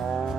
哦。